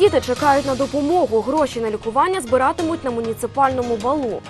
Діти чекають на допомогу. Гроші на лікування збиратимуть на муніципальному балу.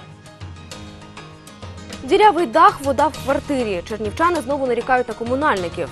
Дірявий дах, вода в квартирі. Чернівчани знову нарікають на комунальників.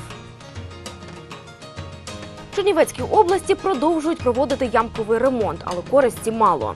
Чернівецькій області продовжують проводити ямковий ремонт, але користі мало.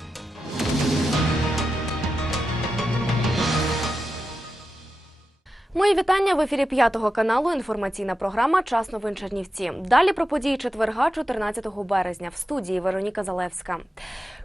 Мої вітання в ефірі п'ятого каналу. Інформаційна програма Час новин Чернівці. Далі про події четверга, 14 березня. В студії Вероніка Залевська.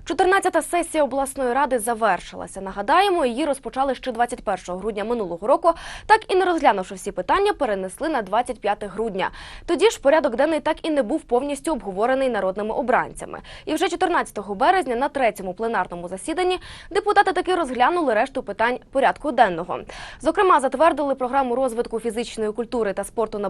14-та сесія обласної ради завершилася. Нагадаємо, її розпочали ще 21 грудня минулого року. Так і не розглянувши всі питання, перенесли на 25 грудня. Тоді ж порядок денний так і не був повністю обговорений народними обранцями. І вже 14 березня на третьому пленарному засіданні депутати таки розглянули решту питань порядку денного. Зокрема, затвердили програму розвитку фізичної культури та спорту на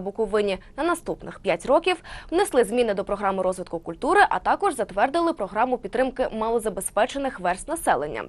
Буковині на наступних 5 років, внесли зміни до програми розвитку культури, а також затвердили програму підтримки малозабезпечених верст населення.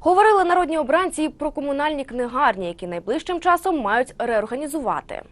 Говорили народні обранці про комунальні книгарні, які найближчим часом мають реорганізувати.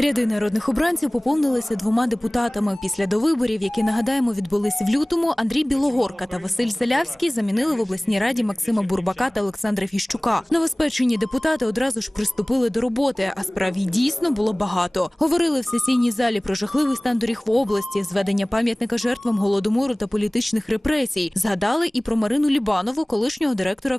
Ряди народних обранців поповнилися двома депутатами. Після довиборів, які нагадаємо відбулись в лютому, Андрій Білогорка та Василь Залявський замінили в обласній раді Максима Бурбака та Олександра Фіщука. Новоспечені депутати одразу ж приступили до роботи, а справ і дійсно було багато. Говорили в сесійній залі про жахливий стан доріг в області, зведення пам'ятника жертвам голодомору та політичних репресій. Згадали і про Марину Лібанову, колишнього директора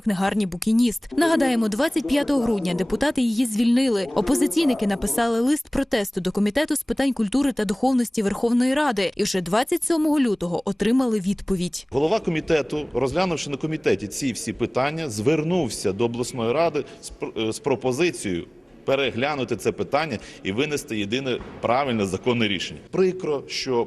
книгарні Букініст. Нагадаємо, 25 грудня депутати її звільнили. Опозиційники написали лист протесту до комітету з питань культури та духовності Верховної Ради і вже 27 лютого отримали відповідь. Голова комітету, розглянувши на комітеті ці всі питання, звернувся до обласної ради з, е, пропозицією переглянути це питання і винести єдине правильне законне рішення. Прикро, що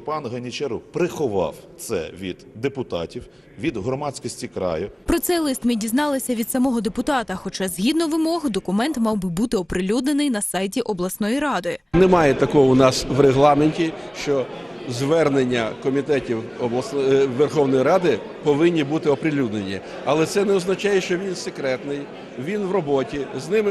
пан Ганічеров приховав це від депутатів, від громадськості краю. Про цей лист ми дізналися від самого депутата. Хоча, згідно вимог, документ мав би бути оприлюднений на сайті обласної ради. Немає такого у нас в регламенті, що звернення комітетів обласної е, Верховної Ради повинні бути оприлюднені. Але це не означає, що він секретний. Він в роботі. З ними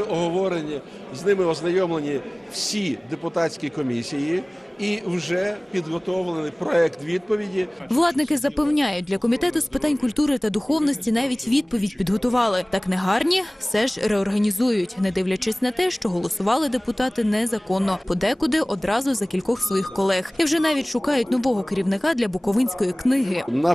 оговорені, з ними ознайомлені всі депутатські комісії, і вже підготовлений проект відповіді. Владники запевняють, для комітету з питань культури та духовності навіть відповідь підготували. Та книгарні все ж реорганізують, не дивлячись на те, що голосували депутати незаконно, подекуди одразу за кількох своїх колег, і вже навіть шукають нового керівника для буковинської книги. На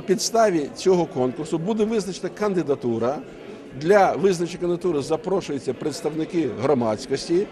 підставі цього конкурсу буде визначена кандидатура. Для визначення кандидатури запрошуються представники громадськості,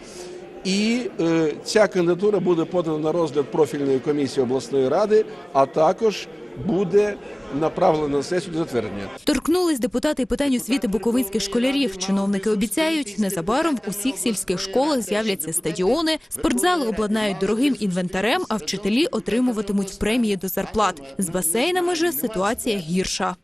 і е, ця кандидатура буде подана на розгляд профільної комісії обласної ради, а також буде направлена на сесію для затвердження. Торкнулись депутати питань освіти буковинських школярів. Чиновники обіцяють, незабаром в усіх сільських школах з'являться стадіони, спортзали обладнають дорогим інвентарем, а вчителі отримуватимуть премії до зарплат. З басейнами же ситуація гірша.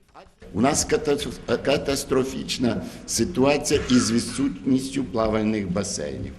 У нас катастрофічна ситуація із відсутністю плавальних басейнів.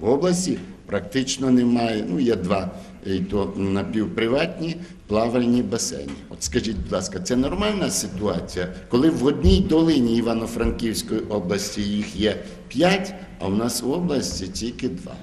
В області практично немає. Ну, є два, і то напівприватні плавальні басейни. От скажіть, будь ласка, це нормальна ситуація, коли в одній долині Івано-Франківської області їх є п'ять, а в нас в області тільки два.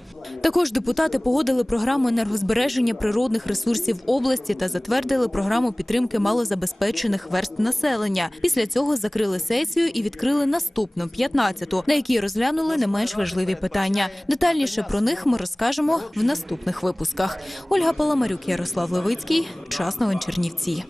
Також депутати погодили програму енергозбереження природних ресурсів області та затвердили програму підтримки малозабезпечених верст населення. Після цього закрили сесію і відкрили наступну 15-ту, на якій розглянули не менш важливі питання. Детальніше про них ми розкажемо в наступних випусках. Ольга Паламарюк, Ярослав Левицький. Час новин Чернівці.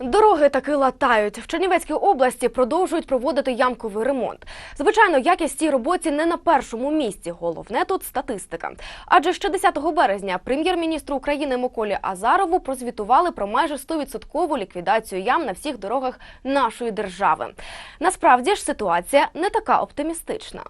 Дороги таки латають. В Чернівецькій області продовжують проводити ямковий ремонт. Звичайно, якість цій роботі не на першому місці. Головне тут статистика. Адже ще 10 березня прем'єр-міністру України Миколі Азарову прозвітували про майже 100% ліквідацію ям на всіх дорогах нашої держави. Насправді ж ситуація не така оптимістична.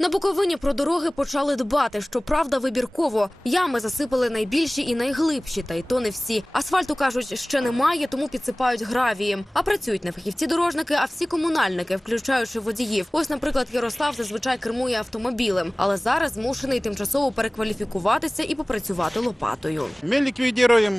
На Буковині про дороги почали дбати. Щоправда, вибірково. Ями засипали найбільші і найглибші, та й то не всі. Асфальту кажуть, ще немає, тому підсипають гравієм. А працюють не фахівці дорожники, а всі комунальники, включаючи водіїв. Ось, наприклад, Ярослав зазвичай кермує автомобілем, але зараз змушений тимчасово перекваліфікуватися і попрацювати лопатою. Ми ліквідуємо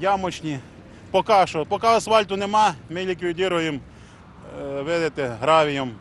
ямочні. Поки що. Поки асфальту нема, ми ліквідуємо, е, видите, гравієм.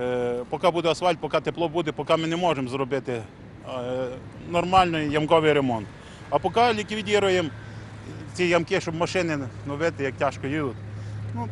Е, Поки буде асфальт, поки тепло буде, поки ми не можемо зробити е, нормальний ямковий ремонт. А поки ліквідуємо ці ямки, щоб машини видите, як тяжко їдуть. Ну,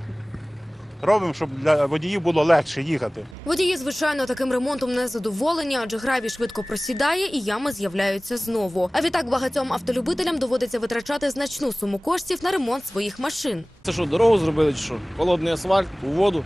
робимо, щоб для водіїв було легше їхати. Водії, звичайно, таким ремонтом не задоволені, адже гравій швидко просідає і ями з'являються знову. А відтак багатьом автолюбителям доводиться витрачати значну суму коштів на ремонт своїх машин. Це що, дорогу зробили чи що? Холодний асфальт у воду.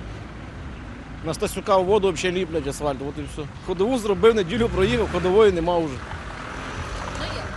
На Стасюка у воду взагалі ліплять асфальт, от і все. Ходову зробив, неділю проїхав, ходової нема вже.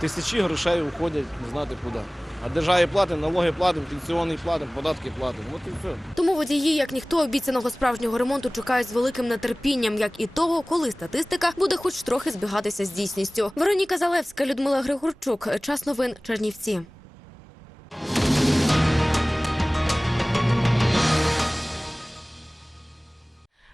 Тисячі грошей уходять, не знати куди. А державі платимо, налоги платимо, пенсіонний платимо, податки платимо. От і все. Тому водії, як ніхто, обіцяного справжнього ремонту чекають з великим нетерпінням, як і того, коли статистика буде хоч трохи збігатися з дійсністю. Вероніка Залевська, Людмила Григорчук. Час новин Чернівці.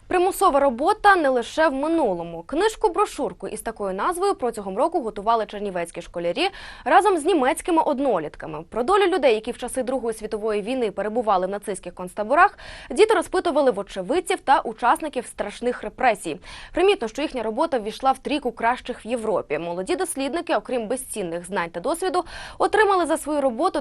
Примусова робота не лише в минулому. Книжку брошурку із такою назвою протягом року готували чернівецькі школярі разом з німецькими однолітками. Про долю людей, які в часи Другої світової війни перебували в нацистських концтаборах, діти розпитували в очевидців та учасників страшних репресій. Примітно, що їхня робота ввійшла в трійку кращих в Європі. Молоді дослідники, окрім безцінних знань та досвіду, отримали за свою роботу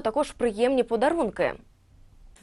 також приємні подарунки.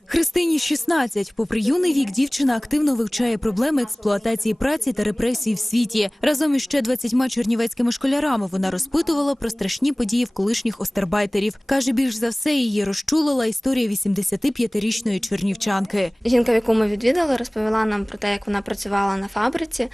Христині 16. Попри юний вік, дівчина активно вивчає проблеми експлуатації праці та репресій в світі. Разом із ще 20 чернівецькими школярами вона розпитувала про страшні події в колишніх остербайтерів. Каже, більш за все її розчулила історія 85-річної чернівчанки. Жінка, яку ми відвідали, розповіла нам про те, як вона працювала на фабриці.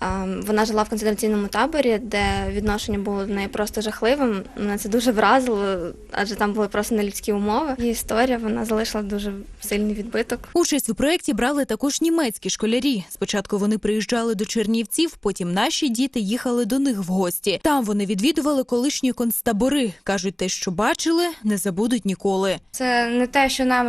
Ем, Вона жила в концентраційному таборі, де відношення було до неї просто жахливим. Мене це дуже вразило, адже там були просто нелюдські умови. Її історія вона залишила дуже сильний відбиток. Участь у проєкті брали також німецькі школярі. Спочатку вони приїжджали до Чернівців, потім наші діти їхали до них в гості. Там вони відвідували колишні концтабори. кажуть, те, що бачили, не забудуть ніколи. Це не те, що нам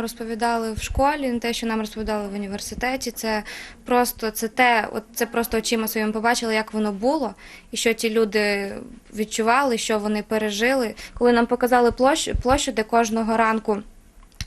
розповідали в школі, не те, що нам розповідали в університеті. Це просто це те, от це просто очима своїми побачили, як воно було, і що ті люди відчували, що вони пережили. Коли нам показали площу, площу, де кожного ранку.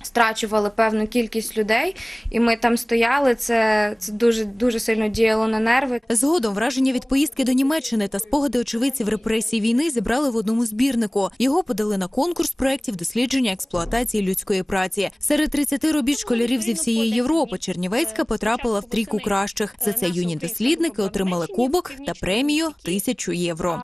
Страчували певну кількість людей, і ми там стояли. Це, це дуже дуже сильно діяло на нерви. Згодом враження від поїздки до Німеччини та спогади очевидців репресій війни зібрали в одному збірнику. Його подали на конкурс проєктів дослідження експлуатації людської праці. Серед 30 робіт школярів зі всієї Європи Чернівецька потрапила в трійку кращих. За це юні дослідники отримали кубок та премію тисячу євро.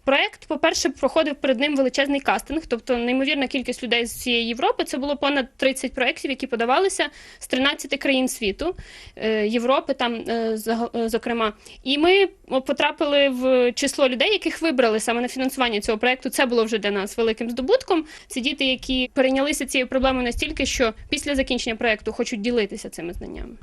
Проект, по-перше, проходив перед ним величезний кастинг, тобто неймовірна кількість людей з всієї Європи. Це було понад 30 проєктів, які подавалися з 13 країн світу, е, Європи там, е, е, зокрема. І ми потрапили в число людей, яких вибрали саме на фінансування цього проекту. Це було вже для нас великим здобутком. Це діти, які перейнялися цією проблемою настільки, що після закінчення проекту хочуть ділитися цими знаннями.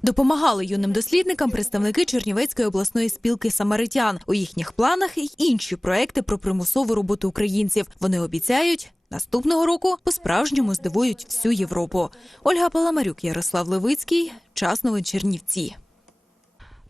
Допомагали юним дослідникам представники Чернівецької обласної спілки самаритян. У їхніх планах і інші проекти про примусову роботу українців. Вони обіцяють. Наступного року по-справжньому здивують всю Європу. Ольга Паламарюк, Ярослав Левицький. Час новин Чернівці.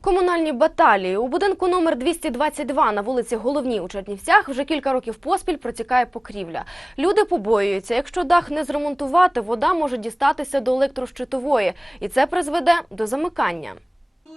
Комунальні баталії у будинку номер 222 на вулиці Головній у Чернівцях вже кілька років поспіль протікає покрівля. Люди побоюються, якщо дах не зремонтувати, вода може дістатися до електрощитової, і це призведе до замикання.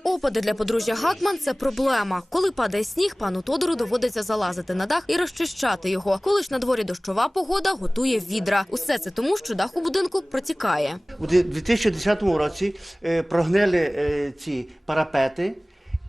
Опади для подружжя Гакман – це проблема. Коли падає сніг, пану Тодору доводиться залазити на дах і розчищати його. Коли ж на дворі дощова погода, готує відра. Усе це тому, що дах у будинку протікає. У 2010 році е, прогнили е, ці парапети,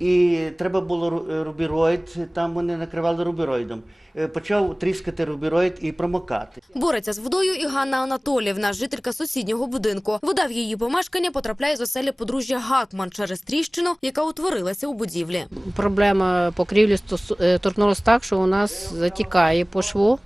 і треба було е, рубіроїд, там вони накривали рубіроїдом. Е, Почав тріскати рубіроїд і промокати. Бореться з водою і Ганна Анатоліївна, жителька сусіднього будинку. Вода в її помешкання потрапляє з оселі подружжя Гакман через тріщину, яка утворилася у будівлі. Проблема покрівлі стосу- е, торкнулася так, що у нас затікає по шву.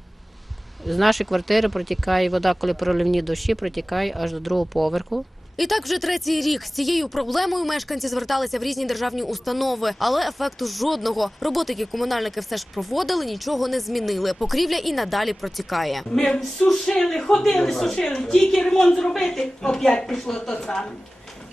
З нашої квартири протікає вода, коли проливні дощі, протікає аж до другого поверху. І так вже третій рік з цією проблемою мешканці зверталися в різні державні установи, але ефекту жодного. Роботи, які комунальники все ж проводили, нічого не змінили. Покрівля і надалі протікає. Ми сушили, ходили, сушили, тільки ремонт зробити, опять пішло то саме.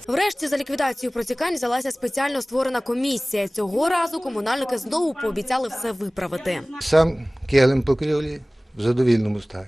Врешті за ліквідацію протікань взялася спеціально створена комісія. Цього разу комунальники знову пообіцяли все виправити. Сам килим покрівлі в задовільному стані.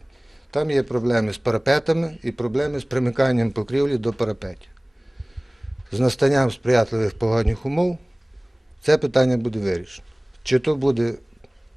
Там є проблеми з парапетами і проблеми з примиканням покрівлі до парапетів. З настанням сприятливих погодних умов це питання буде вирішено. Чи то буде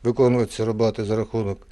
виконуватися роботи за рахунок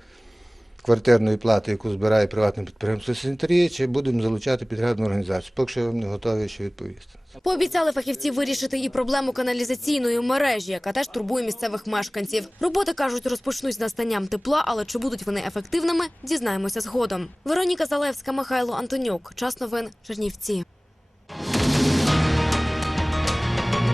квартирної плати, яку збирає приватне підприємство Синтерія, чи будемо залучати підрядну організацію. Поки що не готовий ще відповісти. Пообіцяли фахівці вирішити і проблему каналізаційної мережі, яка теж турбує місцевих мешканців. Роботи кажуть, розпочнуть з настанням тепла, але чи будуть вони ефективними, дізнаємося згодом. Вероніка Залевська, Михайло Антонюк. Час новин Чернівці.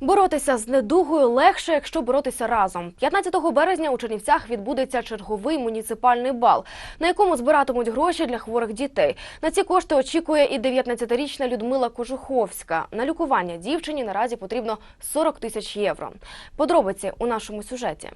Боротися з недугою легше, якщо боротися разом. 15 березня у Чернівцях відбудеться черговий муніципальний бал, на якому збиратимуть гроші для хворих дітей. На ці кошти очікує і 19-річна Людмила Кожуховська. На лікування дівчині наразі потрібно 40 тисяч євро. Подробиці у нашому сюжеті.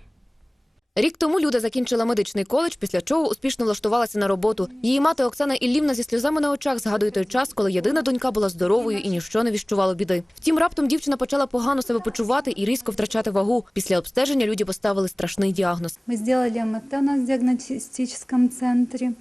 Рік тому Люда закінчила медичний коледж, після чого успішно влаштувалася на роботу. Її мати Оксана Іллівна зі сльозами на очах згадує той час, коли єдина донька була здоровою і ніщо не віщувало біди. Втім, раптом дівчина почала погано себе почувати і різко втрачати вагу. Після обстеження люди поставили страшний діагноз. Мы сделали МРТ у нас в диагностическом центре,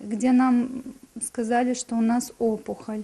где нам сказали, что у нас опухоль.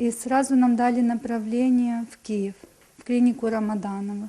И сразу нам дали направление в Киев, в клинику Рамаданова,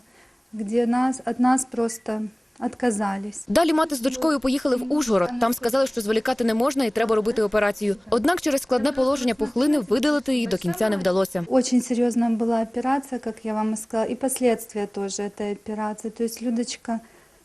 где нас, от нас просто отказались. Далі мати з дочкою поїхали в Ужгород. Там сказали, що зволікати не можна і треба робити операцію. Однак через складне положення пухлини видалити її до кінця не вдалося. Очень серьезная была операция, как я вам и сказала, и последствия тоже этой операции. То есть Людочка,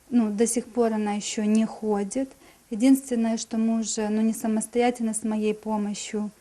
ну, до сих пор она еще не ходит. Единственное, что мы уже, ну, не самостоятельно, с моей помощью,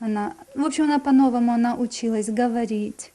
она, в общем, она по-новому, она училась говорить,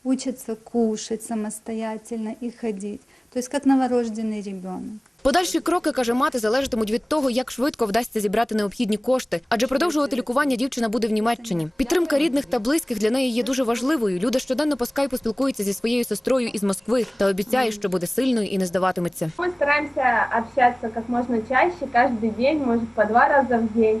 учится кушать самостоятельно и ходить. То есть как новорожденный ребенок. Подальші кроки, каже мати, залежатимуть від того, як швидко вдасться зібрати необхідні кошти. Адже продовжувати лікування дівчина буде в Німеччині. Підтримка рідних та близьких для неї є дуже важливою. Люда щоденно по скайпу спілкується зі своєю сестрою із Москви та обіцяє, що буде сильною і не здаватиметься. Мы стараемся общаться как можно чаще, каждый день, может по два раза в день,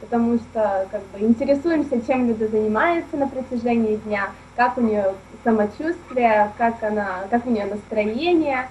потому что как бы интересуемся, чем Люда занимается на протяжении дня, как у нее самочувствие, как она, как у нее настроение.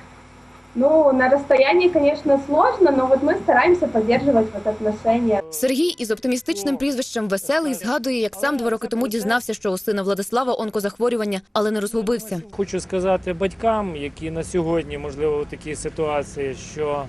Ну, на расстоянии, конечно, сложно, но вот мы стараемся поддерживать вот отношения. Сергій із оптимістичним прізвищем Веселий згадує, як сам два роки тому дізнався, що у сина Владислава онкозахворювання, але не розгубився. Хочу сказати батькам, які на сьогодні, можливо, в такій ситуації, що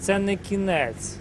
це не кінець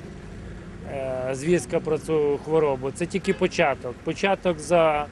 звістка про цю хворобу, це тільки початок. Початок за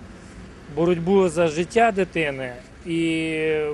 боротьбу за життя дитини, і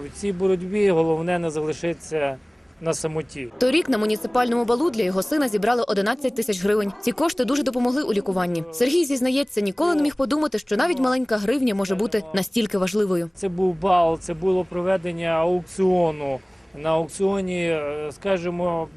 в цій боротьбі головне не залишитися на самоті. Торік на муніципальному балу для його сина зібрали 11 тисяч гривень. Ці кошти дуже допомогли у лікуванні. Сергій зізнається, ніколи не міг подумати, що навіть маленька гривня може бути настільки важливою. Це був бал, це було проведення аукціону. На аукціоні, е, скажімо,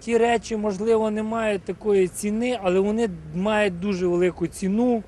ті речі, можливо, не мають такої ціни, але вони мають дуже велику ціну,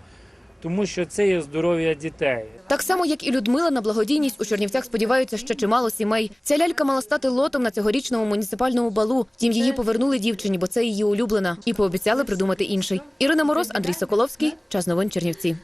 тому що це є здоров'я дітей. Так само, як і Людмила, на благодійність у Чернівцях сподіваються ще чимало сімей. Ця лялька мала стати лотом на цьогорічному муніципальному балу. Втім, її повернули дівчині, бо це її улюблена, і пообіцяли придумати інший. Ірина Мороз, Андрій Соколовський. Час новин Чернівці.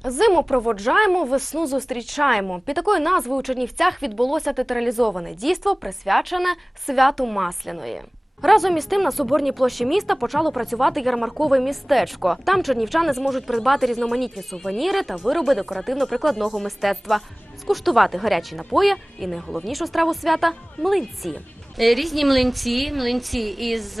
Зиму проводжаємо, весну зустрічаємо. Під такою назвою у Чернівцях відбулося театралізоване дійство, присвячене святу Масляної. Разом із тим на соборній площі міста почало працювати ярмаркове містечко. Там чернівчани зможуть придбати різноманітні сувеніри та вироби декоративно-прикладного мистецтва, скуштувати гарячі напої і найголовнішу страву свята млинці. Е, Різні млинці, млинці із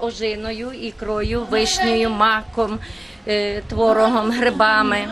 ожиною, ікрою, вишнею, маком, е, творогом, грибами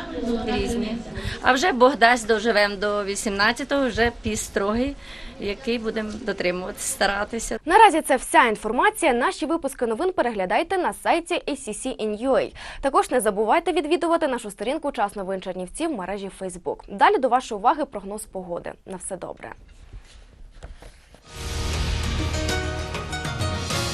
різні. А вже Бог дасть доживемо до 18-го, вже піс строгий, який будемо дотримуватися, старатися. Наразі це вся інформація. Наші випуски новин переглядайте на сайті ACC.in.ua. Також не забувайте відвідувати нашу сторінку Час новин Чернівці в мережі Facebook. Далі до вашої уваги прогноз погоди. На все добре.